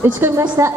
打ち込みました。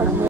あ